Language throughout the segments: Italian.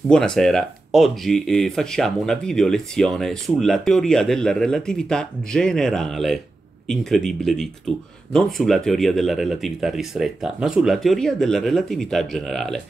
Buonasera, oggi eh, facciamo una video lezione sulla teoria della relatività generale, incredibile dictu, non sulla teoria della relatività ristretta, ma sulla teoria della relatività generale.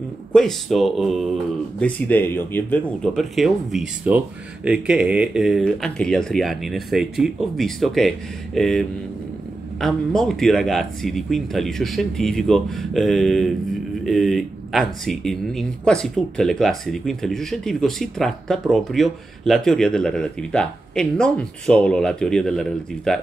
Mm, questo eh, desiderio mi è venuto perché ho visto eh, che, eh, anche gli altri anni in effetti, ho visto che ehm, a molti ragazzi di quinta liceo scientifico eh, eh, anzi in, in, quasi tutte le classi di quinta liceo scientifico si tratta proprio la teoria della relatività e non solo la teoria della relatività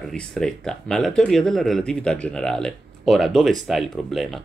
ristretta, ma la teoria della relatività generale. Ora, dove sta il problema?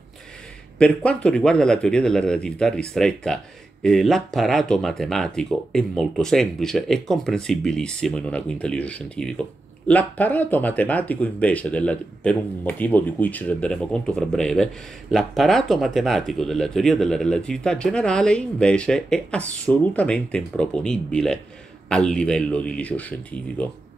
Per quanto riguarda la teoria della relatività ristretta, eh, l'apparato matematico è molto semplice e comprensibilissimo in una quinta liceo scientifico. L'apparato matematico invece, della, per un motivo di cui ci renderemo conto fra breve, l'apparato matematico della teoria della relatività generale invece è assolutamente improponibile a livello di liceo scientifico.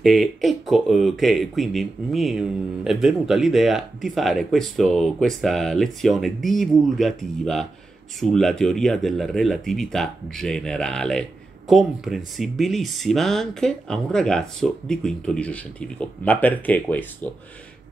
E ecco eh, che quindi mi mm, è venuta l'idea di fare questo, questa lezione divulgativa sulla teoria della relatività generale comprensibilissima anche a un ragazzo di quinto liceo scientifico. Ma perché questo?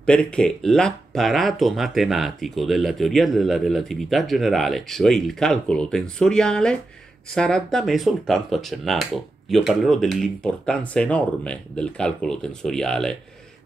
Perché l'apparato matematico della teoria della relatività generale, cioè il calcolo tensoriale, sarà da me soltanto accennato. Io parlerò dell'importanza enorme del calcolo tensoriale,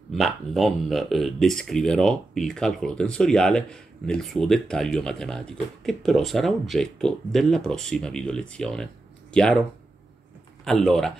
ma non eh, descriverò il calcolo tensoriale nel suo dettaglio matematico, che però sarà oggetto della prossima video lezione. Chiaro? Allora,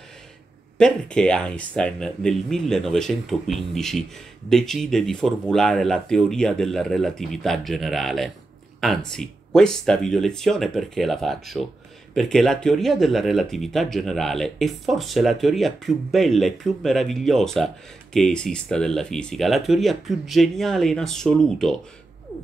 perché Einstein nel 1915 decide di formulare la teoria della relatività generale? Anzi, questa video lezione perché la faccio? Perché la teoria della relatività generale è forse la teoria più bella e più meravigliosa che esista della fisica, la teoria più geniale in assoluto,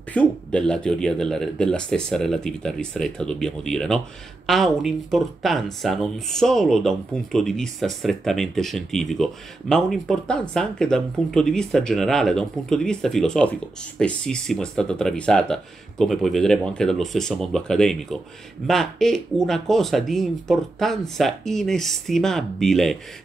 più della teoria della, della, stessa relatività ristretta, dobbiamo dire, no? ha un'importanza non solo da un punto di vista strettamente scientifico, ma un'importanza anche da un punto di vista generale, da un punto di vista filosofico. Spessissimo è stata travisata, come poi vedremo anche dallo stesso mondo accademico, ma è una cosa di importanza inestimabile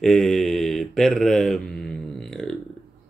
eh, per, eh,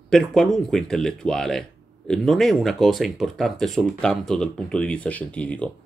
per qualunque intellettuale non è una cosa importante soltanto dal punto di vista scientifico.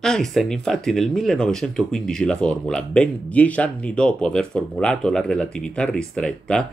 Einstein infatti nel 1915 la formula, ben dieci anni dopo aver formulato la relatività ristretta,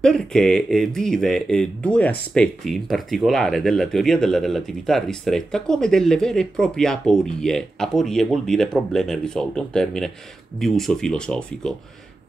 perché eh, vive eh, due aspetti in particolare della teoria della relatività ristretta come delle vere e proprie aporie. Aporie vuol dire problema irrisolto, un termine di uso filosofico.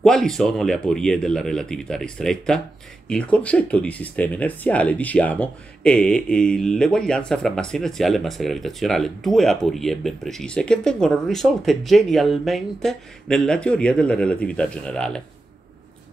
Quali sono le aporie della relatività ristretta? Il concetto di sistema inerziale, diciamo, è l'eguaglianza fra massa inerziale e massa gravitazionale, due aporie ben precise che vengono risolte genialmente nella teoria della relatività generale.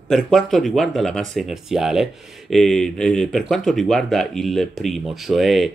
Per quanto riguarda la massa inerziale, eh, eh, per quanto riguarda il primo, cioè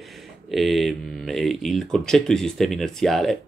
ehm, il concetto di sistema inerziale,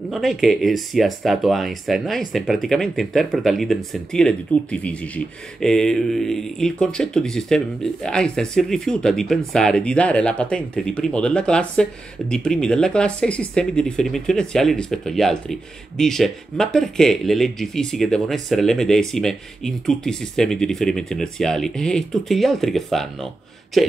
non è che eh, sia stato Einstein, Einstein praticamente interpreta l'idem sentire di tutti i fisici. Eh, il concetto di sistema Einstein si rifiuta di pensare di dare la patente di primo della classe, di primi della classe ai sistemi di riferimento inerziali rispetto agli altri. Dice: "Ma perché le leggi fisiche devono essere le medesime in tutti i sistemi di riferimento inerziali e tutti gli altri che fanno?" Cioè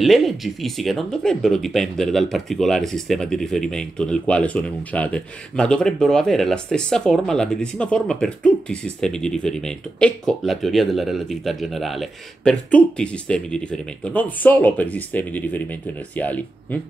le leggi fisiche non dovrebbero dipendere dal particolare sistema di riferimento nel quale sono enunciate, ma dovrebbero avere la stessa forma, la medesima forma per tutti i sistemi di riferimento. Ecco la teoria della relatività generale, per tutti i sistemi di riferimento, non solo per i sistemi di riferimento inerziali. Hm?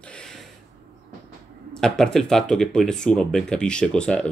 A parte il fatto che poi nessuno ben capisce cosa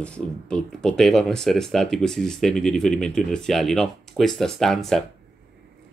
potevano essere stati questi sistemi di riferimento inerziali, no? Questa stanza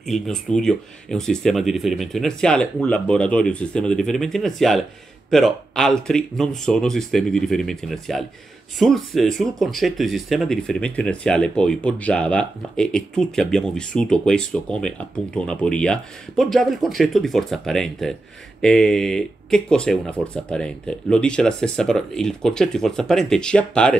il mio studio è un sistema di riferimento inerziale, un laboratorio è un sistema di riferimento inerziale, però altri non sono sistemi di riferimento inerziali. Sul, sul concetto di sistema di riferimento inerziale poi poggiava, e, e, tutti abbiamo vissuto questo come appunto un'aporia, poggiava il concetto di forza apparente. E che cos'è una forza apparente? Lo dice la stessa parola, il concetto di forza apparente ci appare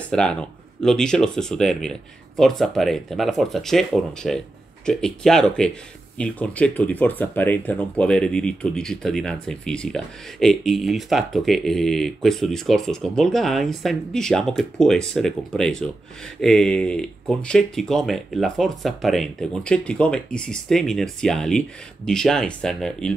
strano, lo dice lo stesso termine, forza apparente, ma la forza c'è o non c'è? Cioè è chiaro che il concetto di forza apparente non può avere diritto di cittadinanza in fisica e il fatto che eh, questo discorso sconvolga Einstein diciamo che può essere compreso. E concetti come la forza apparente, concetti come i sistemi inerziali, dice Einstein, il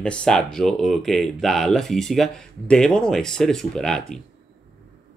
messaggio eh, che dà alla fisica, devono essere superati.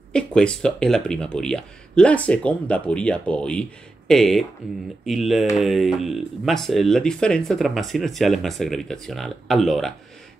E questa è la prima poria. La seconda poria poi è mh, il, il massa, la differenza tra massa inerziale e massa gravitazionale. Allora,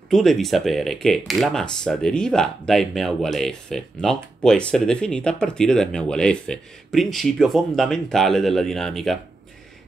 tu devi sapere che la massa deriva da ma uguale f, no? Può essere definita a partire da ma uguale f, principio fondamentale della dinamica.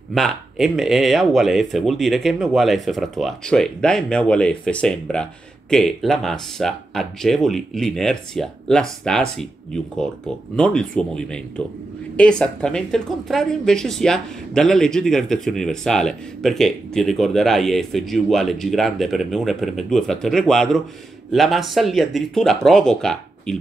Ma ma uguale f vuol dire che m uguale f fratto a, cioè da ma uguale f sembra che la massa agevoli l'inerzia, la stasi di un corpo, non il suo movimento. Esattamente il contrario invece si ha dalla legge di gravitazione universale, perché ti ricorderai Fg uguale G grande per M1 e per M2 fratto R quadro, la massa lì addirittura provoca il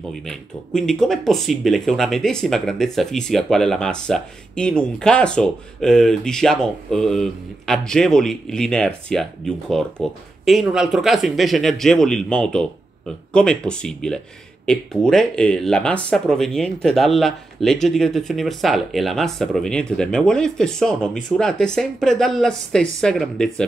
movimento. Quindi com'è possibile che una medesima grandezza fisica, quale la massa, in un caso eh, diciamo eh, agevoli l'inerzia di un corpo e in un altro caso invece ne agevoli il moto. Eh, com'è possibile? Eppure eh, la massa proveniente dalla legge di gravitazione universale e la massa proveniente dal mio sono misurate sempre dalla stessa grandezza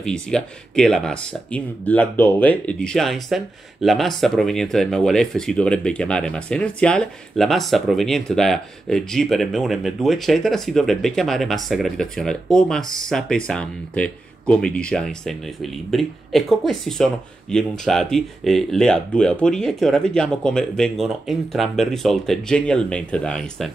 fisica che è la massa. In, laddove, dice Einstein, la massa proveniente dal mio si dovrebbe chiamare massa inerziale, la massa proveniente da eh, G per M1, M2, eccetera, si dovrebbe chiamare massa gravitazionale o massa pesante come dice Einstein nei suoi libri. Ecco, questi sono gli enunciati, eh, le ha due aporie che ora vediamo come vengono entrambe risolte genialmente da Einstein.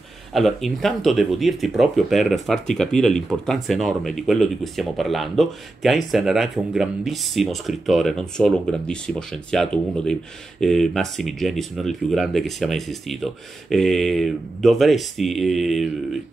Allora, intanto devo dirti proprio per farti capire l'importanza enorme di quello di cui stiamo parlando, che Einstein era anche un grandissimo scrittore, non solo un grandissimo scienziato, uno dei eh, massimi geni, se non il più grande che sia mai esistito. Eh, dovresti,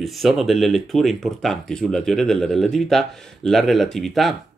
eh, sono delle letture importanti sulla teoria della relatività, la relatività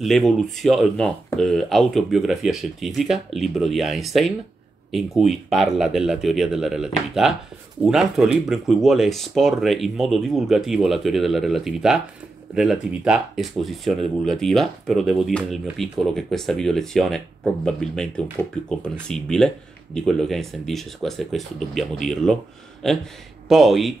l'evoluzione, no, eh, autobiografia scientifica, libro di Einstein, in cui parla della teoria della relatività, un altro libro in cui vuole esporre in modo divulgativo la teoria della relatività, relatività esposizione divulgativa, però devo dire nel mio piccolo che questa video lezione probabilmente è un po' più comprensibile di quello che Einstein dice, se questo, questo dobbiamo dirlo. Eh? Poi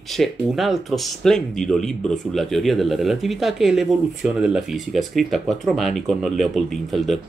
c'è un altro splendido libro sulla teoria della relatività che è L'evoluzione della fisica, scritto a quattro mani con Leopold Infeld.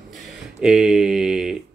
E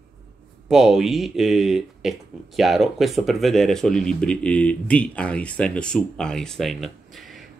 poi eh, è chiaro, questo per vedere solo i libri eh, di Einstein su Einstein.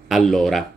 Allora,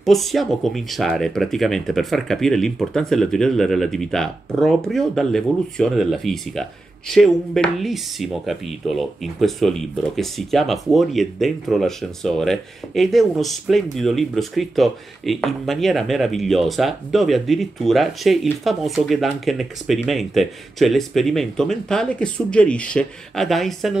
possiamo cominciare praticamente per far capire l'importanza della teoria della relatività proprio dall'evoluzione della fisica c'è un bellissimo capitolo in questo libro che si chiama Fuori e dentro l'ascensore ed è uno splendido libro scritto eh, in maniera meravigliosa dove addirittura c'è il famoso Gedanken Experimente, cioè l'esperimento mentale che suggerisce ad Einstein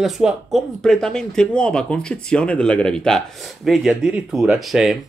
la sua completamente nuova concezione della gravità. Vedi, addirittura c'è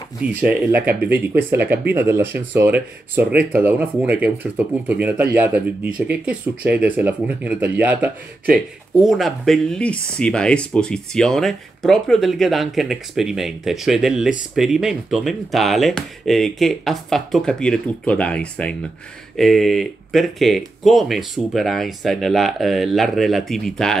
dice, cab- vedi, questa è la cabina dell'ascensore sorretta da una fune che a un certo punto viene tagliata, dice che, che succede se la fune viene tagliata? Cioè, una bellissima esposizione proprio del Gedanken Experimente, cioè dell'esperimento mentale eh, che ha fatto capire tutto ad Einstein. Eh, perché come supera Einstein la, eh, la relatività,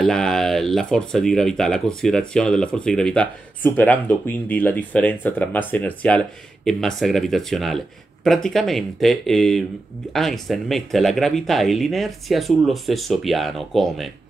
la, la, forza di gravità, la considerazione della forza di gravità, superando quindi la differenza tra massa inerziale e massa gravitazionale? Praticamente eh, Einstein mette la gravità e l'inerzia sullo stesso piano, come?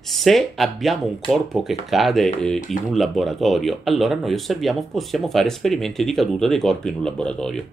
Se abbiamo un corpo che cade eh, in un laboratorio, allora noi osserviamo, possiamo fare esperimenti di caduta dei corpi in un laboratorio.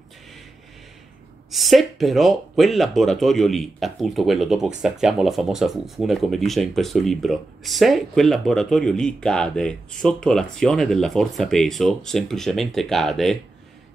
Se però quel laboratorio lì, appunto quello dopo che stacchiamo la famosa fune come dice in questo libro, se quel laboratorio lì cade sotto l'azione della forza peso, semplicemente cade,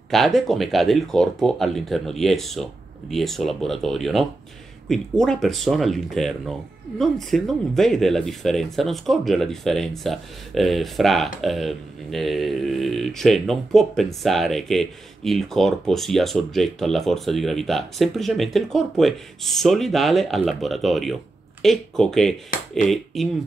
cade come cade il corpo all'interno di esso, di esso laboratorio, no? Quindi una persona all'interno non, se, non vede la differenza, non scorge la differenza eh, fra, eh, eh, cioè non può pensare che il corpo sia soggetto alla forza di gravità, semplicemente il corpo è solidale al laboratorio. Ecco che eh, in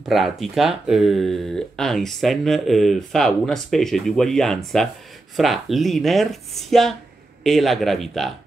pratica eh, Einstein eh, fa una specie di uguaglianza fra l'inerzia e la gravità.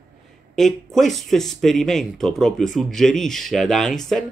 E questo esperimento proprio suggerisce ad Einstein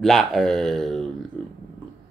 la, eh,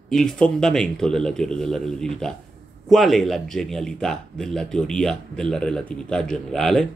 il fondamento della teoria della relatività. Qual è la genialità della teoria della relatività generale?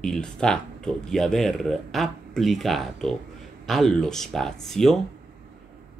Il fatto di aver applicato allo spazio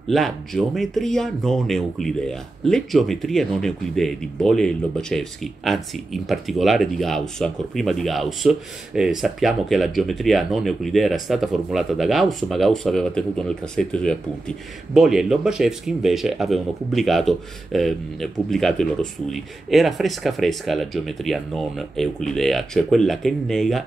la geometria non euclidea. Le geometrie non euclidee di Bolia e Lobachevsky, anzi in particolare di Gauss, ancora prima di Gauss, eh, sappiamo che la geometria non euclidea era stata formulata da Gauss, ma Gauss aveva tenuto nel cassetto i suoi appunti. Bolia e Lobachevsky invece avevano pubblicato, ehm, pubblicato i loro studi. Era fresca fresca la geometria non euclidea, cioè quella che nega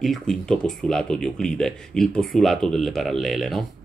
il quinto postulato di Euclide, il postulato delle parallele, no?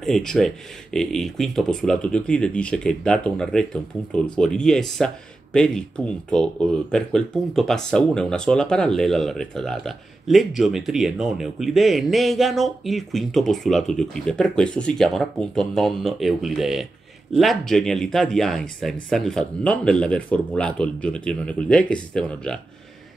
E cioè eh, il quinto postulato di Euclide dice che data una retta e un punto fuori di essa, per, punto, eh, per, quel punto passa una e una sola parallela alla retta data. Le geometrie non euclidee negano il quinto postulato di Euclide, per questo si chiamano appunto non euclidee. La genialità di Einstein sta nel fatto non nell'aver formulato le geometrie non euclidee che esistevano già,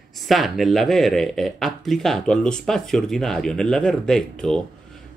sta nell'avere eh, applicato allo spazio ordinario, nell'aver detto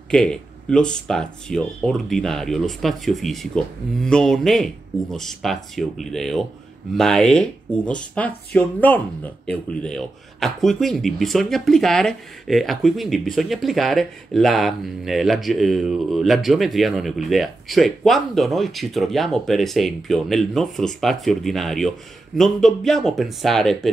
che lo spazio ordinario, lo spazio fisico, non è uno spazio euclideo, ma è uno spazio non euclideo, a cui quindi bisogna applicare, eh, quindi bisogna applicare la, mm, la, eh, la, geometria non euclidea. Cioè, quando noi ci troviamo, per esempio, nel nostro spazio ordinario, non dobbiamo pensare, per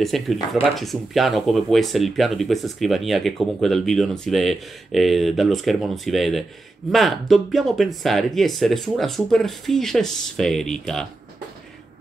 esempio, di trovarci su un piano come può essere il piano di questa scrivania, che comunque dal video non si vede, eh, dallo schermo non si vede, ma dobbiamo pensare di essere su una superficie sferica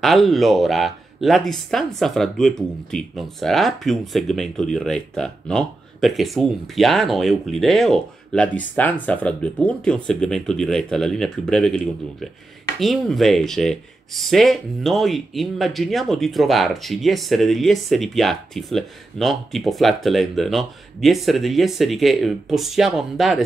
allora la distanza fra due punti non sarà più un segmento di retta, no? Perché su un piano euclideo la distanza fra due punti è un segmento di retta, la linea più breve che li congiunge. Invece, se noi immaginiamo di trovarci, di essere degli esseri piatti, no? tipo flatland, no? di essere degli esseri che eh, possiamo andare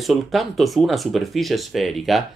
soltanto su una superficie sferica,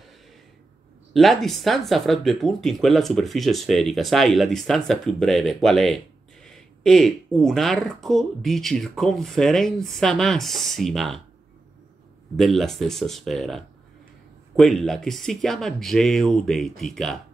la distanza fra due punti in quella superficie sferica, sai, la distanza più breve qual è? È un arco di circonferenza massima della stessa sfera, quella che si chiama geodetica.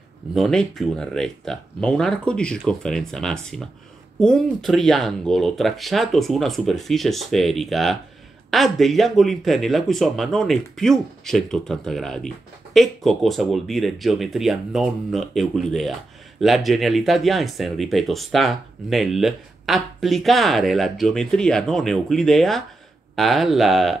Non è più una retta, ma un arco di circonferenza massima. Un triangolo tracciato su una superficie sferica ha degli angoli interni la cui somma non è più 180 gradi, Ecco cosa vuol dire geometria non euclidea. La genialità di Einstein, ripeto, sta nel applicare la geometria non euclidea alla,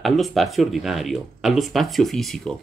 allo spazio ordinario, allo spazio fisico.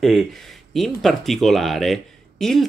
E in particolare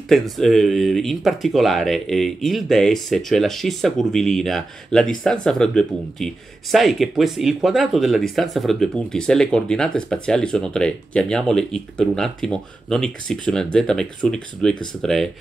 tens- eh, in particolare eh, il ds, cioè la scissa curvilinea, la distanza fra due punti, sai che ess- il quadrato della distanza fra due punti, se le coordinate spaziali sono tre, chiamiamole per un attimo non x, y, z, ma x1, x2, x3,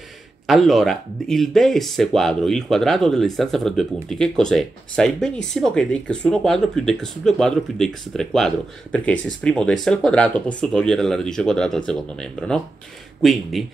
allora, il ds quadro, il quadrato della distanza fra due punti, che cos'è? Sai benissimo che è dx1 quadro più dx2 quadro più dx3 quadro, perché se esprimo ds al quadrato posso togliere la radice quadrata al secondo membro, no? Quindi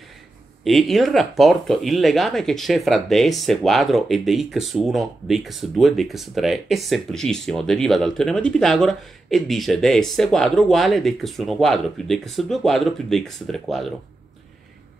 e il rapporto, il legame che c'è fra ds quadro e dx1, dx2 e dx3 è semplicissimo, deriva dal teorema di Pitagora e dice ds quadro uguale dx1 quadro più dx2 quadro più dx3 quadro.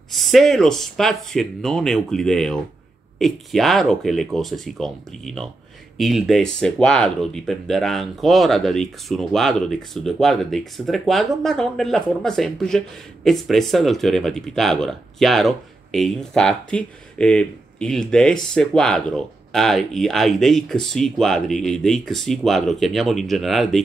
Se lo spazio è non euclideo, è chiaro che le cose si complichino. Il ds quadro dipenderà ancora da dx1 quadro, dx2 quadro e dx3 quadro, ma non nella forma semplice espressa dal teorema di Pitagora. Chiaro? E infatti eh, il ds quadro ai, ai dei xi quadri, dei xi quadro, chiamiamoli in generale dei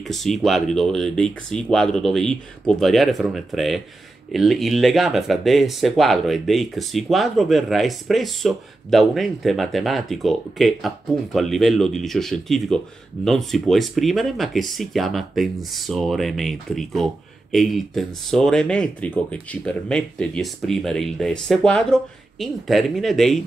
xi quadri, dove, dei xi quadro dove i può variare fra 1 e 3, il legame fra ds quadro e dxi quadro verrà espresso da un ente matematico che appunto a livello di liceo scientifico non si può esprimere ma che si chiama tensore metrico. È il tensore metrico che ci permette di esprimere il ds quadro in termine dei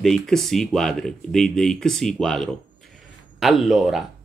dxi quadri, dei dxi quadro. Allora,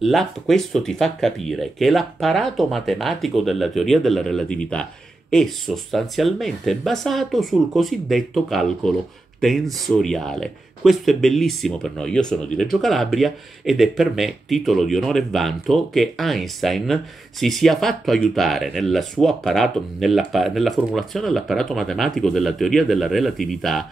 questo ti fa capire che l'apparato matematico della teoria della relatività è sostanzialmente basato sul cosiddetto calcolo tensoriale. Questo è bellissimo per noi. Io sono di Reggio Calabria ed è per me titolo di onore e vanto che Einstein si sia fatto aiutare nella, suo apparato, nella, nella formulazione dell'apparato matematico della teoria della relatività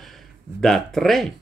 da tre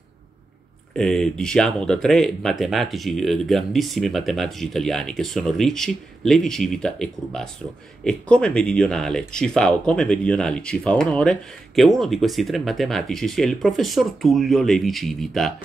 eh, diciamo da tre matematici, eh, grandissimi matematici italiani che sono Ricci, Levi Civita e Curbastro. E come meridionale ci fa, o come meridionali ci fa onore che uno di questi tre matematici sia il professor Tullio Levi Civita.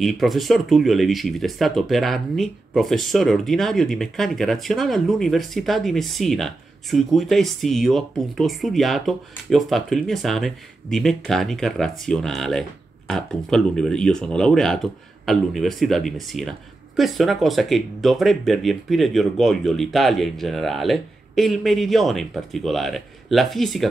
Il professor Tullio Levi Civita è stato per anni professore ordinario di meccanica razionale all'Università di Messina, sui cui testi io appunto ho studiato e ho fatto il mio esame di meccanica razionale appunto all'università, io sono laureato all'Università di Messina. Questa è una cosa che dovrebbe riempire di orgoglio l'Italia in generale e il meridione in particolare. La fisica,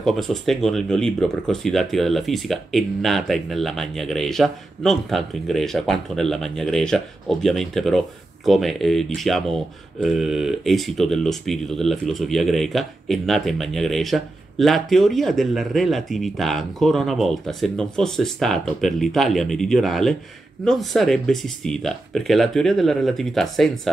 come sostengo nel mio libro Percorsi didattica della fisica, è nata nella Magna Grecia, non tanto in Grecia quanto nella Magna Grecia, ovviamente però come eh, diciamo eh, esito dello spirito della filosofia greca, è nata in Magna Grecia, la teoria della relatività, ancora una volta, se non fosse stato per l'Italia meridionale, non sarebbe esistita, perché la teoria della relatività senza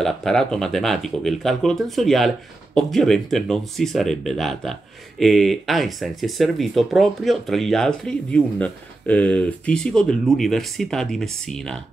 l'apparato matematico che è il calcolo tensoriale ovviamente non si sarebbe data. E Einstein si è servito proprio, tra gli altri, di un eh, fisico dell'Università di Messina.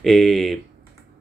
E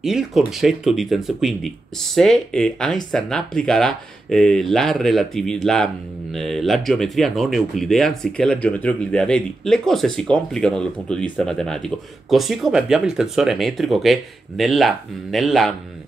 il concetto di tensione, quindi se eh, Einstein applica la, eh, la, relativi, la, mh, mm, eh, la, geometria non euclidea anziché la geometria euclidea, vedi, le cose si complicano dal punto di vista matematico, così come abbiamo il tensore metrico che nella, mm, nella, mm,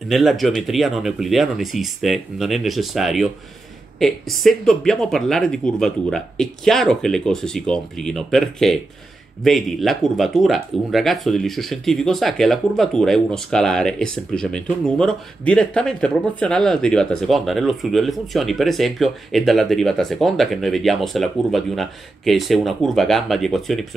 nella geometria non euclidea non esiste, non è necessario. E se dobbiamo parlare di curvatura, è chiaro che le cose si complichino perché Vedi, la curvatura, un ragazzo del liceo scientifico sa che la curvatura è uno scalare, è semplicemente un numero direttamente proporzionale alla derivata seconda. Nello studio delle funzioni, per esempio, è dalla derivata seconda che noi vediamo se curva una, che se una curva gamma di equazione y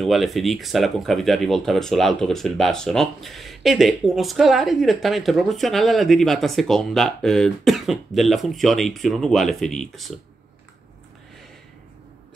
uguale f di x ha la concavità rivolta verso l'alto o verso il basso, no? Ed è uno scalare direttamente proporzionale alla derivata seconda eh, della funzione y uguale f di x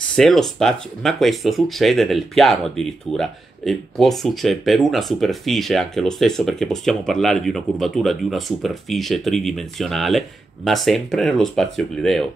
se lo spazio, ma questo succede nel piano addirittura, eh, può succedere per una superficie anche lo stesso perché possiamo parlare di una curvatura di una superficie tridimensionale, ma sempre nello spazio euclideo.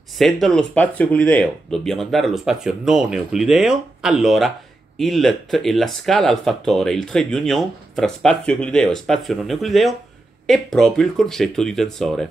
Se dallo spazio euclideo dobbiamo andare allo spazio non euclideo, allora il, la scala al fattore, il trait d'union fra spazio euclideo e spazio non euclideo è proprio il concetto di tensore.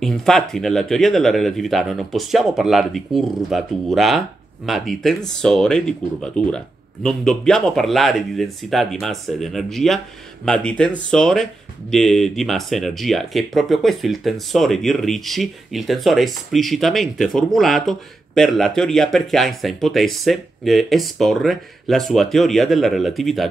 Infatti, nella teoria della relatività noi non possiamo parlare di curvatura, ma di tensore di curvatura. Non dobbiamo parlare di densità di massa ed energia, ma di tensore di, di massa e energia, che è proprio questo il tensore di Ricci, il tensore esplicitamente formulato per la teoria perché Einstein potesse eh, esporre la sua teoria della relatività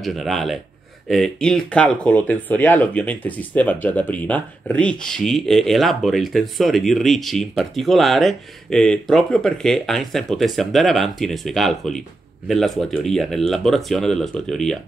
generale. Eh, il calcolo tensoriale ovviamente esisteva già da prima, Ricci eh, elabora il tensore di Ricci in particolare eh, proprio perché Einstein potesse andare avanti nei suoi calcoli, nella sua teoria, nell'elaborazione della sua teoria.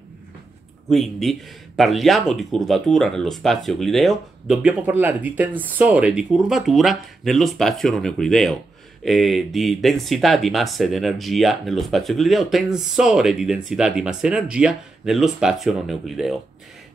Quindi parliamo di curvatura nello spazio euclideo, dobbiamo parlare di tensore di curvatura nello spazio non euclideo eh, di densità di massa ed energia nello spazio euclideo, tensore di densità di massa ed energia nello spazio non euclideo.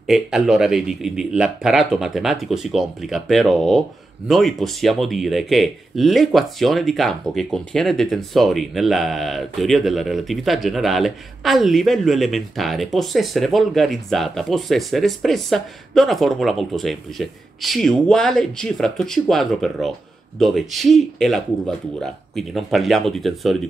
E allora vedi, quindi l'apparato matematico si complica, però noi possiamo dire che l'equazione di campo che contiene dei tensori nella teoria della relatività generale a livello elementare possa essere volgarizzata, possa essere espressa da una formula molto semplice. C uguale G fratto C quadro per ρ dove C è la curvatura, quindi non parliamo di tensori di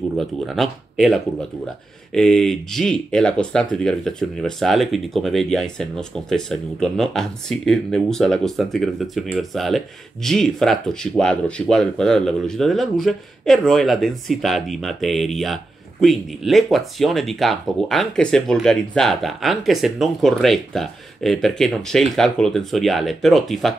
curvatura, no? È la curvatura. E G è la costante di gravitazione universale, quindi come vedi Einstein non sconfessa Newton, no? anzi ne usa la costante di gravitazione universale. G fratto C quadro, C quadro è il quadrato della velocità della luce, e ρ è la densità di materia. Quindi l'equazione di campo, anche se volgarizzata, anche se non corretta, eh, perché non c'è il calcolo tensoriale, però ti fa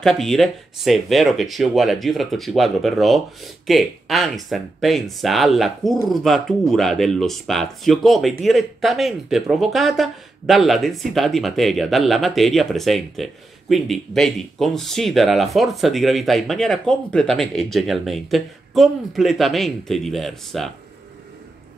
capire, se è vero che C è uguale a G fratto C quadro per ρ, che Einstein pensa alla curvatura dello spazio come direttamente provocata dalla densità di materia, dalla materia presente. Quindi, vedi, considera la forza di gravità in maniera completamente, e genialmente, completamente diversa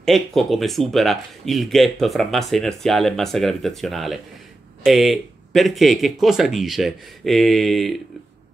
Ecco come supera il gap fra massa inerziale e massa gravitazionale. Eh, perché che cosa dice? Eh,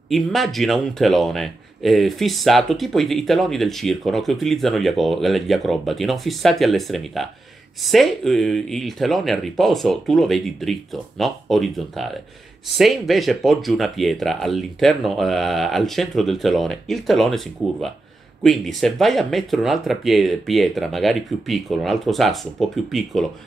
immagina un telone eh, fissato, tipo i, i, teloni del circo no? che utilizzano gli, gli acrobati, no? fissati all'estremità. Se eh, il telone è a riposo, tu lo vedi dritto, no? orizzontale. Se invece poggi una pietra all'interno, eh, al centro del telone, il telone si incurva. Quindi se vai a mettere un'altra pietra, magari più piccola, un altro sasso un po' più piccolo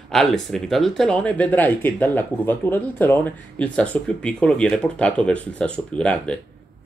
all'estremità del telone, vedrai che dalla curvatura del telone il sasso più piccolo viene portato verso il sasso più grande.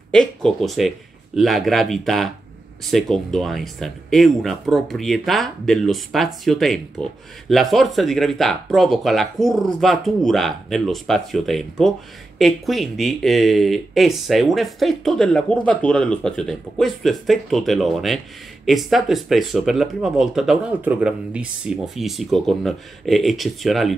Ecco cos'è la gravità secondo Einstein, è una proprietà dello spazio-tempo. La forza di gravità provoca la curvatura nello spazio-tempo e quindi eh, essa è un effetto della curvatura dello spazio-tempo. Questo effetto telone è stato espresso per la prima volta da un altro grandissimo fisico con eh, eccezionali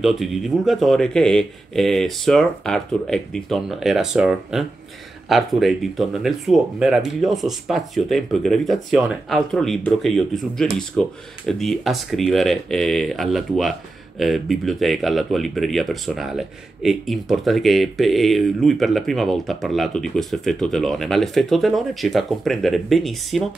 doti di divulgatore che è eh, Sir Arthur Eddington, era Sir. Eh? Arthur Eddington nel suo meraviglioso Spazio, Tempo e Gravitazione, altro libro che io ti suggerisco eh, di ascrivere eh, alla tua eh, biblioteca, alla tua libreria personale. È importante che pe- lui per la prima volta ha parlato di questo effetto telone, ma l'effetto telone ci fa comprendere benissimo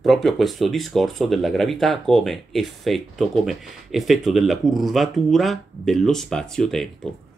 proprio questo discorso della gravità come effetto, come effetto della curvatura dello spazio-tempo.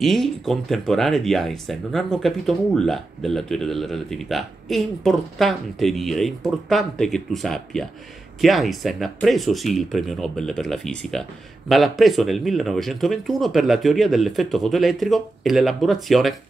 I contemporanei di Einstein non hanno capito nulla della teoria della relatività. È importante dire, è importante che tu sappia che Einstein ha preso sì il premio Nobel per la fisica, ma l'ha preso nel 1921 per la teoria dell'effetto fotoelettrico e l'elaborazione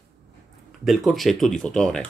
del concetto di fotone.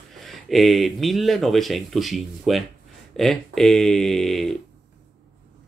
Eh, 1905. Eh, eh,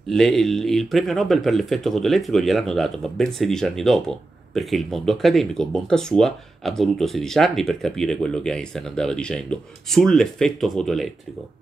le, il, il premio Nobel per l'effetto fotoelettrico gliel'hanno dato, ma ben 16 anni dopo perché il mondo accademico, bontà sua, ha voluto 16 anni per capire quello che Einstein andava dicendo sull'effetto fotoelettrico.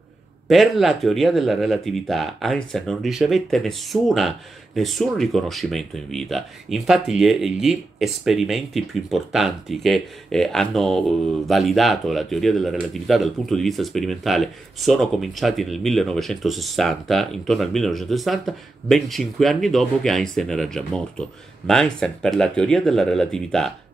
Per la teoria della relatività Einstein non ricevette nessuna, nessun riconoscimento in vita. Infatti gli, gli esperimenti più importanti che eh, hanno eh, validato la teoria della relatività dal punto di vista sperimentale sono cominciati nel 1960, intorno al 1960, ben cinque anni dopo che Einstein era già morto. Ma Einstein per la teoria della relatività,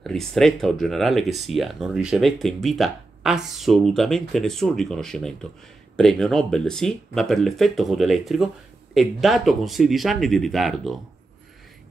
ristretta o generale che sia, non ricevette in vita assolutamente nessun riconoscimento Premio Nobel sì, ma per l'effetto fotoelettrico è dato con 16 anni di ritardo.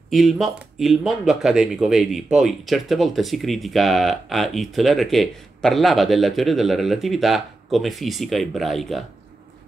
Il, mo- il, mondo accademico, vedi, poi certe volte si critica a Hitler che parlava della teoria della relatività come fisica ebraica.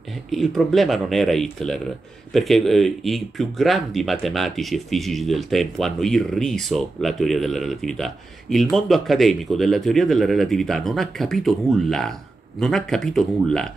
Eh, il problema non era Hitler, perché eh, i più grandi matematici e fisici del tempo hanno irriso la teoria della relatività. Il mondo accademico della teoria della relatività non ha capito nulla, non ha capito nulla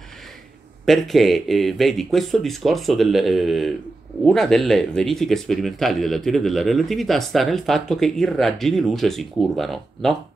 perché eh, vedi questo discorso del, eh, una delle verifiche sperimentali della teoria della relatività sta nel fatto che i raggi di luce si incurvano, no?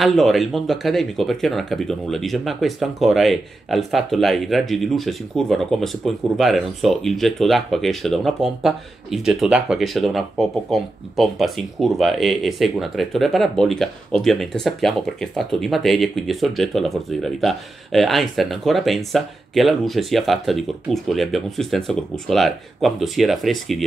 Allora il mondo accademico perché non ha capito nulla? Dice ma questo ancora è al fatto là i raggi di luce si incurvano come se può incurvare, non so, il getto d'acqua che esce da una pompa, il getto d'acqua che esce da una pompa si incurva e esegue una traiettoria parabolica, ovviamente sappiamo perché è fatto di materia e quindi è soggetto alla forza di gravità. Eh, Einstein ancora pensa che la luce sia fatta di corpuscoli, abbia consistenza corpuscolare. Quando si era freschi di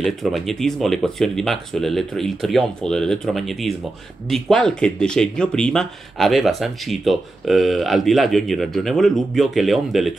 elettromagnetismo, le equazioni di Maxwell, il trionfo dell'elettromagnetismo di qualche decennio prima aveva sancito, eh, al di là di ogni ragionevole dubbio, che,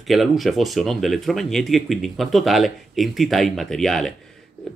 che la luce fosse un'onda elettromagnetica e quindi in quanto tale entità immateriale.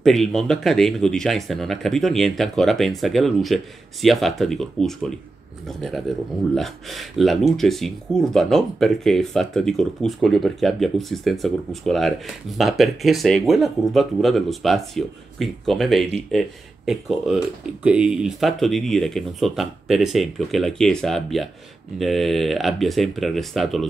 Per il mondo accademico, dice Einstein, non ha capito niente, ancora pensa che la luce sia fatta di corpuscoli non era vero nulla. La luce si incurva non perché è fatta di corpuscoli o perché abbia consistenza corpuscolare, ma perché segue la curvatura dello spazio. Quindi, come vedi, eh, Ecco, eh, il fatto di dire che non so, per esempio, che la Chiesa abbia, eh, abbia, sempre arrestato lo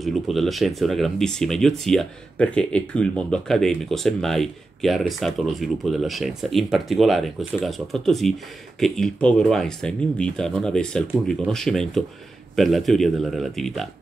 sviluppo della scienza è una grandissima idiozia, perché è più il mondo accademico, semmai, che ha arrestato lo sviluppo della scienza. In particolare, in questo caso, ha fatto sì che il povero Einstein in vita non avesse alcun riconoscimento per la teoria della relatività.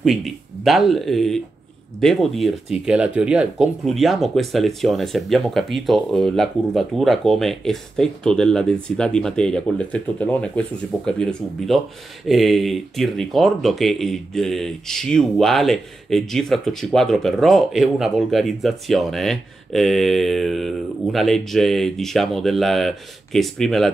Quindi, dal, eh, devo dirti che la teoria, concludiamo questa lezione se abbiamo capito eh, la curvatura come effetto della densità di materia, con l'effetto telone, questo si può capire subito. Eh, ti ricordo che eh, C uguale G fratto C quadro per ρ è una volgarizzazione, eh? eh, una legge diciamo della, che esprime la,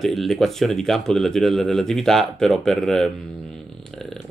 l'equazione di campo della teoria della relatività, però per um,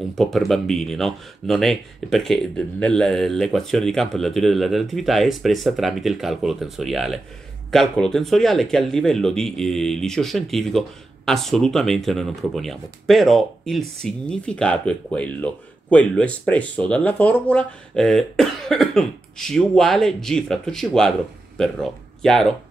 un po' per bambini, no? Non è perché nell'equazione di campo della teoria della relatività è espressa tramite il calcolo tensoriale. Calcolo tensoriale che a livello di eh, liceo scientifico assolutamente noi non proponiamo, però il significato è quello quello espresso dalla formula eh, C uguale G fratto C quadro per ρ. Chiaro?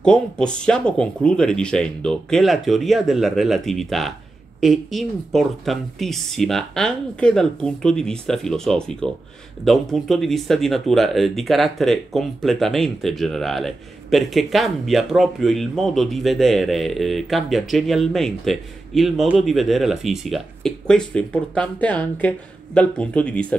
Con, possiamo concludere dicendo che la teoria della relatività è importantissima anche dal punto di vista filosofico, da un punto di vista di, natura, eh, di carattere completamente generale, perché cambia proprio il modo di vedere, eh, cambia genialmente il modo di vedere la fisica e questo è importante anche dal punto di vista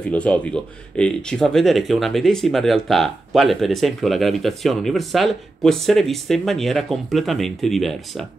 filosofico. Eh, ci fa vedere che una medesima realtà, quale per esempio la gravitazione universale, può essere vista in maniera completamente diversa.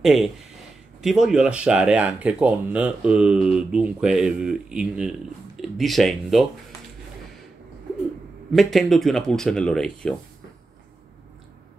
E ti voglio lasciare anche con, eh, dunque, eh, in, dicendo, mettendoti una pulce nell'orecchio.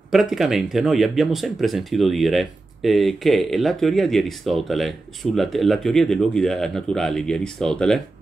Praticamente noi abbiamo sempre sentito dire eh, che la teoria di Aristotele, sulla te- la teoria dei luoghi naturali di Aristotele,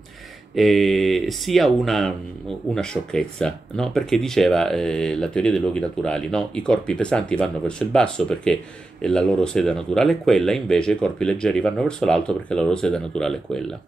eh, sia una, una sciocchezza, no? perché diceva eh, la teoria dei luoghi naturali, no? i corpi pesanti vanno verso il basso perché la loro sede naturale è quella, invece i corpi leggeri vanno verso l'alto perché la loro sede naturale è quella.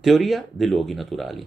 Teoria dei luoghi naturali.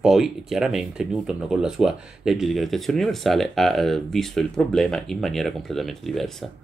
Poi, chiaramente, Newton con la sua legge di gravitazione universale ha eh, visto il problema in maniera completamente diversa.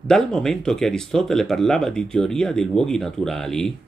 Dal momento che Aristotele parlava di teoria dei luoghi naturali,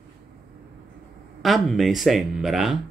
a me sembra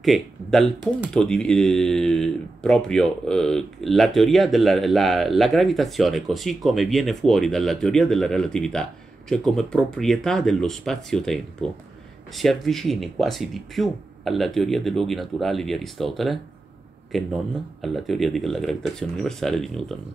che dal punto di eh, proprio eh, la teoria della la, la gravitazione, così come viene fuori dalla teoria della relatività, cioè come proprietà dello spazio-tempo, si avvicini quasi di più alla teoria dei luoghi naturali di Aristotele che non alla teoria della gravitazione universale di Newton.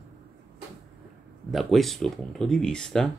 Da questo punto di vista,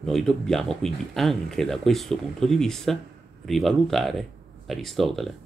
noi dobbiamo quindi anche da questo punto di vista rivalutare Aristotele.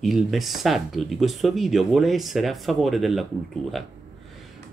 Il messaggio di questo video vuole essere a favore della cultura.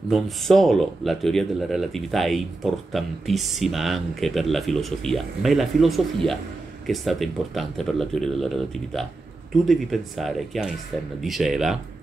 Non solo la teoria della relatività è importantissima anche per la filosofia, ma è la filosofia che è stata importante per la teoria della relatività. Tu devi pensare che Einstein diceva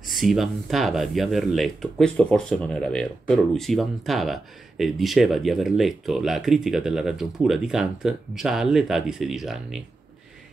si vantava di aver letto, questo forse non era vero, però lui si vantava, eh, diceva di aver letto la critica della ragion pura di Kant già all'età di 16 anni.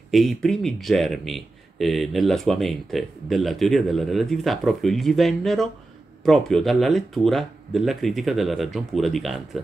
E i primi germi eh, nella sua mente della teoria della relatività proprio gli vennero proprio dalla lettura della critica della ragion pura di Kant.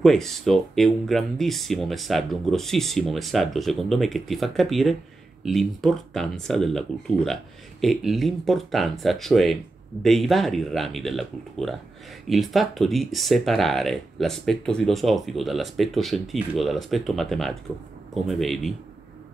Questo è un grandissimo messaggio, un grossissimo messaggio secondo me che ti fa capire l'importanza della cultura e l'importanza cioè dei vari rami della cultura. Il fatto di separare l'aspetto filosofico dall'aspetto scientifico, dall'aspetto matematico, come vedi,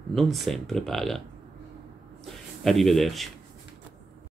non sempre paga. Arrivederci.